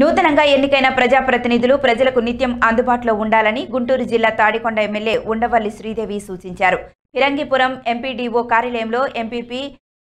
నూతనంగా ఎన్నికైన ప్రజాప్రతినిధులు ప్రజలకు నిత్యం అందుబాటులో ఉండాలని గుంటూరు జిల్లా తాడికొండ ఎమ్మెల్యే ఉండవల్లి శ్రీదేవి సూచించారు. ఫిరంగిపురం ఎంపీడీఓ కార్యాలయంలో ఎంపీపీ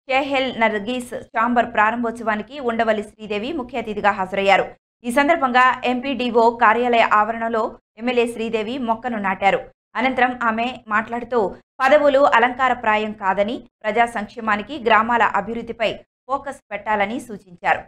షేహెల్ నర్గీస్ ఛాంబర్ ప్రారంభోత్సవానికి ఉండవల్లి శ్రీదేవి ముఖ్య అతిథిగా హాజరయ్యారు. ఈ సందర్భంగా ఎంపీడీఓ కార్యాలయ ఆవరణలో ఎమ్మెల్యే శ్రీదేవి మొక్కను నాటారు. అనంతరం ఆమె మాట్లాడుతూ పదవులు అలంకారప్రాయం కాదని ప్రజా సంక్షేమానికి గ్రామాల అభివృద్ధిపై ఫోకస్ పెట్టాలని సూచించారు.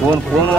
ఫోన్ ఫోన్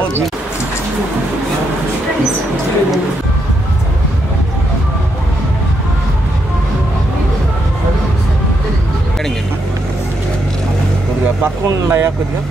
కొద్దిగా పక్కన ఉన్నాయా కొద్దిగా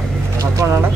పక్కన ఉన్నాడా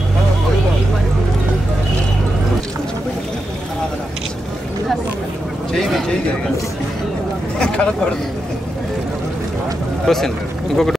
క్వశ్చన్ ఇంకొకటి